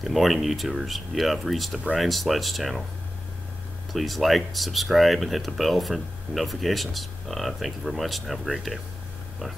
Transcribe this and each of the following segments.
Good morning, YouTubers. You have reached the Brian Sledge channel. Please like, subscribe, and hit the bell for notifications. Uh, thank you very much and have a great day. Bye.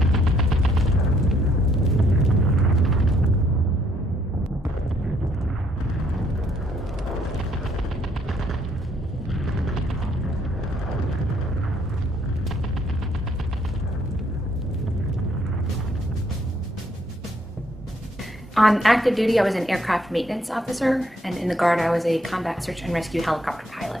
On active duty, I was an aircraft maintenance officer, and in the Guard, I was a combat search and rescue helicopter pilot.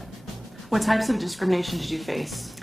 What types of discrimination did you face?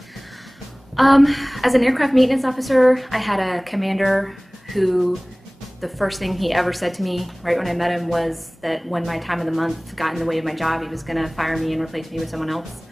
Um, as an aircraft maintenance officer, I had a commander who the first thing he ever said to me right when I met him was that when my time of the month got in the way of my job, he was going to fire me and replace me with someone else.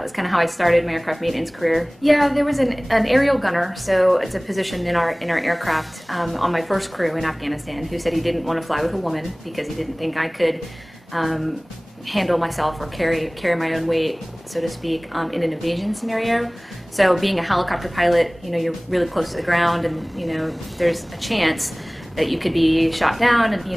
That was kind of how I started my aircraft maintenance career. Yeah, there was an, an aerial gunner, so it's a position in our in our aircraft um, on my first crew in Afghanistan, who said he didn't want to fly with a woman because he didn't think I could um, handle myself or carry carry my own weight, so to speak, um, in an evasion scenario. So being a helicopter pilot, you know, you're really close to the ground, and you know, there's a chance that you could be shot down, and you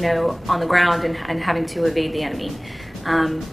know, on the ground and, and having to evade the enemy. Um,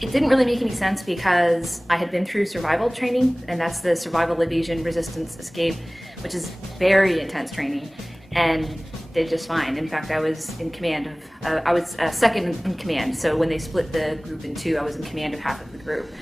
it didn't really make any sense because I had been through survival training, and that's the survival, evasion, resistance, escape, which is very intense training, and did just fine. In fact, I was in command of, uh, I was uh, second in command. So when they split the group in two, I was in command of half of the group.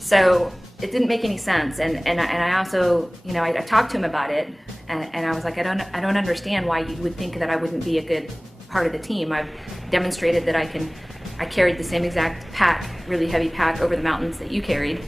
So it didn't make any sense, and and I, and I also, you know, I, I talked to him about it, and, and I was like, I don't, I don't understand why you would think that I wouldn't be a good part of the team. I've demonstrated that I can I carried the same exact pack, really heavy pack over the mountains that you carried.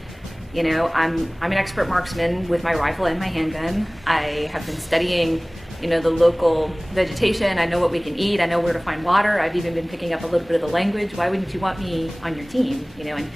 You know, I'm, I'm an expert marksman with my rifle and my handgun. I have been studying, you know, the local vegetation. I know what we can eat. I know where to find water. I've even been picking up a little bit of the language. Why wouldn't you want me on your team? You know, and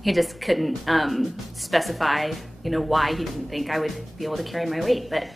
he just couldn't um, specify, you know, why he didn't think I would be able to carry my weight. But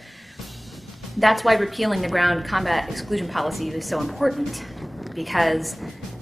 that's why repealing the ground combat exclusion policy is so important because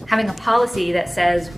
having a policy that says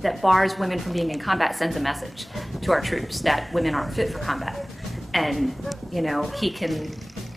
that bars women from being in combat sends a message to our troops that women aren't fit for combat. And, you know, he can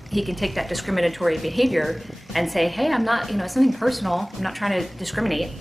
he can take that discriminatory behavior and say, hey, I'm not, you know, it's something personal. I'm not trying to discriminate.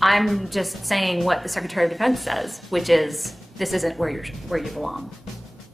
I'm just saying what the Secretary of Defense says, which is this isn't where you're where you belong.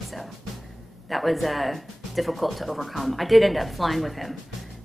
So that was uh, difficult to overcome. I did end up flying with him,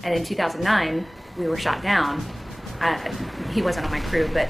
and in 2009 we were shot down I, he wasn't on my crew, but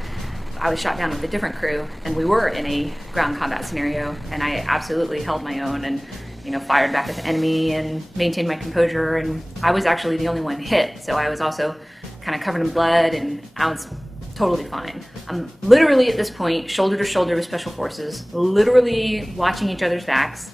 I was shot down with a different crew, and we were in a ground combat scenario, and I absolutely held my own and you know fired back at the enemy and maintained my composure. And I was actually the only one hit, so I was also kind of covered in blood, and I was totally fine. I'm literally at this point shoulder to shoulder with special forces, literally watching each other's backs,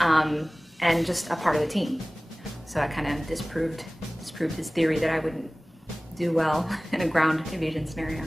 um, and just a part of the team. So I kind of disproved disproved his theory that I wouldn't do well in a ground evasion scenario.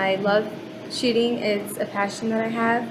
I love shooting. It's a passion that I have.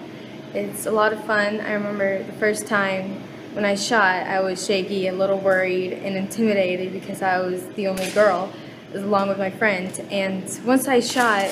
It's a lot of fun. I remember the first time when I shot, I was shaky, a little worried and intimidated because I was the only girl along with my friend. And once I shot,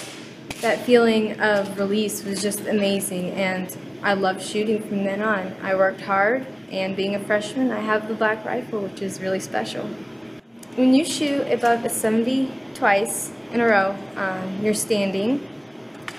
that feeling of release was just amazing and I loved shooting from then on. I worked hard and being a freshman, I have the black rifle, which is really special. When you shoot above a 70 twice in a row, um, you're standing,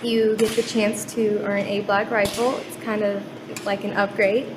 you get the chance to earn a black rifle. It's kind of like an upgrade.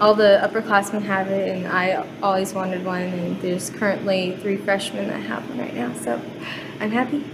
All the upperclassmen have it, and I always wanted one, and there's currently three freshmen that have one right now, so I'm happy.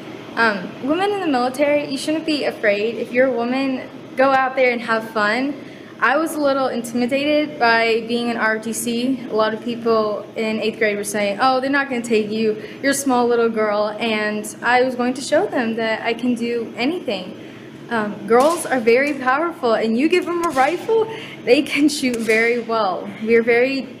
Um, women in the military, you shouldn't be afraid. If you're a woman, go out there and have fun. I was a little intimidated by being in ROTC. A lot of people in eighth grade were saying, oh, they're not going to take you. You're a small little girl. And I was going to show them that I can do anything. Um, girls are very powerful, and you give them a rifle, they can shoot very well. We're very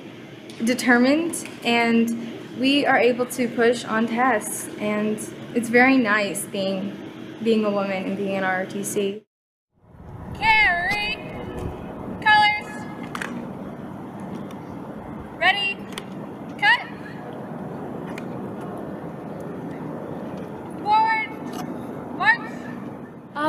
determined, and we are able to push on tests, and it's very nice being being a woman and being in ROTC.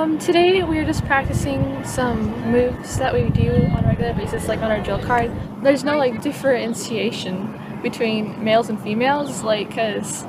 Um, today we are just practicing some moves that we do on a regular basis, like on our drill card. There's no like differentiation between males and females, like, cause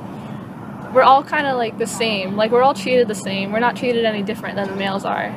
we're all kind of like the same. Like we're all treated the same. We're not treated any different than the males are.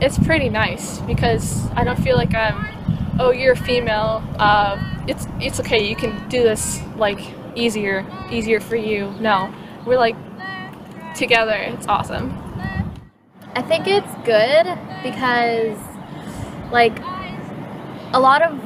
It's pretty nice because I don't feel like I'm, oh, you're a female. Uh, it's it's okay. You can do this like easier, easier for you. No, we're like together. It's awesome. I think it's good because, like, a lot of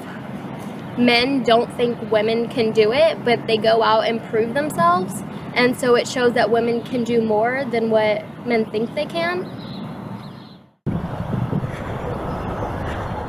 men don't think women can do it, but they go out and prove themselves. And so it shows that women can do more than what men think they can.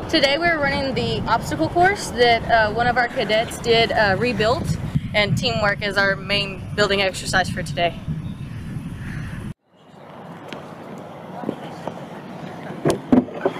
Today we're running the obstacle course that uh, one of our cadets did uh, rebuilt, and teamwork is our main building exercise for today.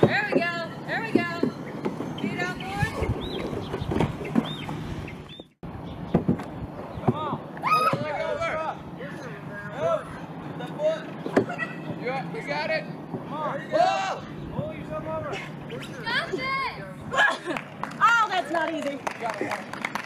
There we go. There we go. Feet out forward.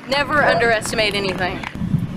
Never underestimate anything.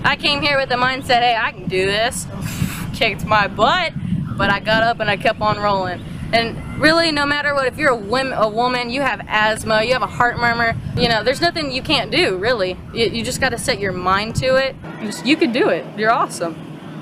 I came here with the mindset, hey, I can do this. Kicked my butt, but I got up and I kept on rolling. And really, no matter what, if you're a, women, a woman, you have asthma, you have a heart murmur, you know, there's nothing you can't do, really. You, you just got to set your mind to it. You, just, you can do it. You're awesome.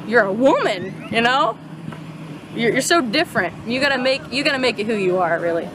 You're a woman, you know? You're, you're so different. You gotta make you gotta make it who you are, really.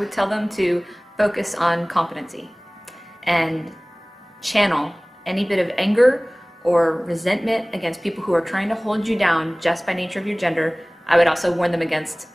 Would tell them to focus on competency and channel any bit of anger or resentment against people who are trying to hold you down just by nature of your gender. I would also warn them against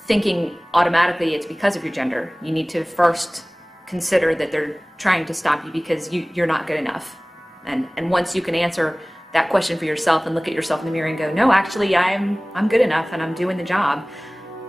thinking automatically it's because of your gender. You need to first consider that they're trying to stop you because you, you're not good enough. And, and once you can answer that question for yourself and look at yourself in the mirror and go, no, actually, I'm, I'm good enough and I'm doing the job,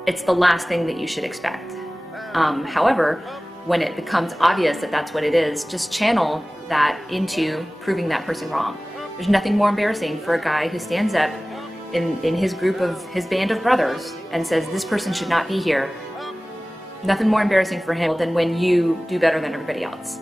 it's the last thing that you should expect. Um, however, when it becomes obvious that that's what it is, just channel that into proving that person wrong. There's nothing more embarrassing for a guy who stands up in, in his group of his band of brothers and says, This person should not be here. Nothing more embarrassing for him than when you do better than everybody else.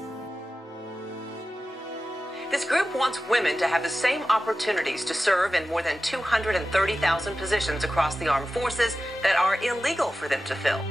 This group wants women to have the same opportunities to serve in more than 230,000 positions across the armed forces that are illegal for them to fill.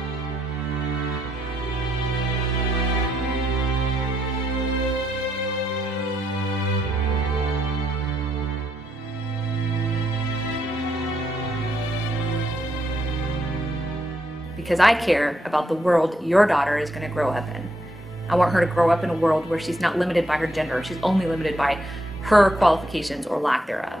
Because I care about the world your daughter is going to grow up in. I want her to grow up in a world where she's not limited by her gender, she's only limited by her qualifications or lack thereof.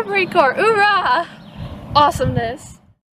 Discovery Corps, hoorah! Awesomeness.